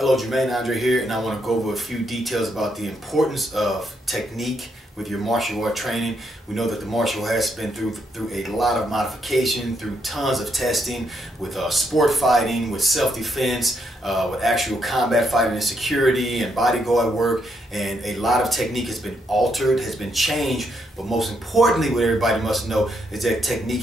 Hello, Jermaine Andre here, and I want to go over a few details about the importance of technique with your martial art training. We know that the martial art has been through through a lot of modification, through tons of testing, with uh, sport fighting, with self-defense, uh, with actual combat fighting and security and bodyguard work, and a lot of technique has been altered, has been changed, but most importantly, what everybody must know is that technique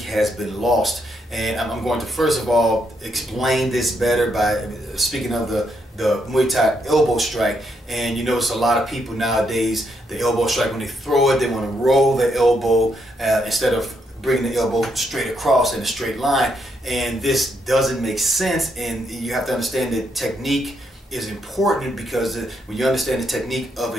has been lost. And I'm going to first of all explain this better by speaking of the the Muay Thai elbow strike. And you notice a lot of people nowadays, the elbow strike, when they throw it, they want to roll the elbow uh, instead of bringing the elbow straight across in a straight line. And this doesn't make sense. And you have to understand that technique is important because when you understand the technique of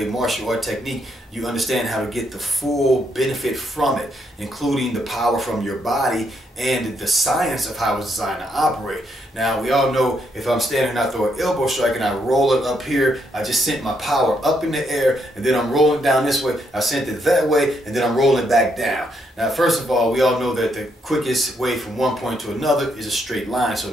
a martial art technique, you understand how to get the full benefit from it, including the power from your body and the science of how it's designed to operate. Now, we all know if I'm standing and I throw an elbow strike and I roll it up here, I just sent my power up in the air and then I'm rolling down this way. I sent it that way and then I'm rolling back down. Now, first of all, we all know that the quickest way from one point to another is a straight line. So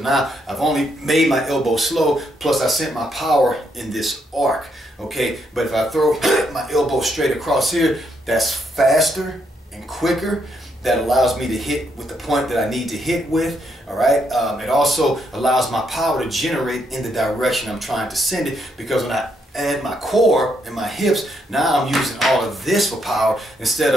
now I've only made my elbow slow, plus I sent my power in this arc okay? But if I throw my elbow straight across here, that's faster and quicker. That allows me to hit with the point that I need to hit with, all right? Um, it also allows my power to generate in the direction I'm trying to send it because when I add my core and my hips, now I'm using all of this for power instead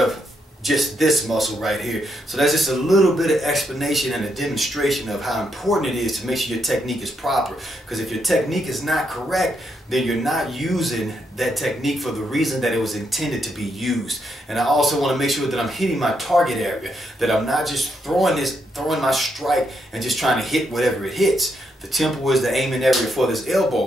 of just this muscle right here. So that's just a little bit of explanation and a demonstration of how important it is to make sure your technique is proper. Because if your technique is not correct, then you're not using that technique for the reason that it was intended to be used. And I also want to make sure that I'm hitting my target area, that I'm not just throwing this, throwing my strike and just trying to hit whatever it hits. The temple is the aiming area for this elbow.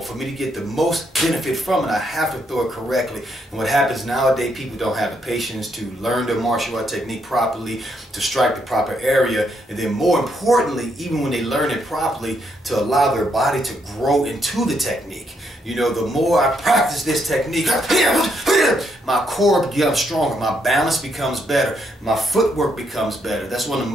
For me to get the most benefit from it, I have to throw it correctly. And what happens nowadays, people don't have the patience to learn the martial art technique properly, to strike the proper area, and then more importantly, even when they learn it properly, to allow their body to grow into the technique. You know, the more I practice this technique, my core becomes stronger, my balance becomes better, my footwork becomes better. That's one of the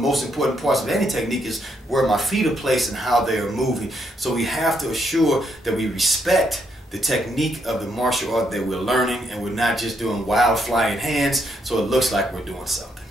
most important parts of any technique is where my feet are placed and how they are moving. So we have to assure that we respect the technique of the martial art that we're learning and we're not just doing wild flying hands so it looks like we're doing something.